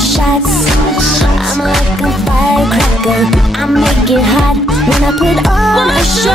shots. I'm like a firecracker. I make it hot When I put on a show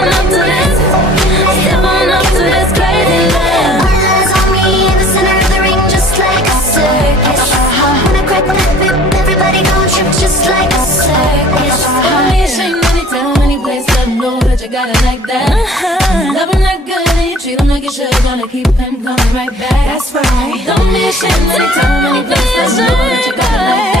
you got it like that. Uh-huh. Love him that good and you treat him like you should. Gonna keep him coming right back. That's right. Don't be ashamed anytime, any place. Let him know that you got it like that.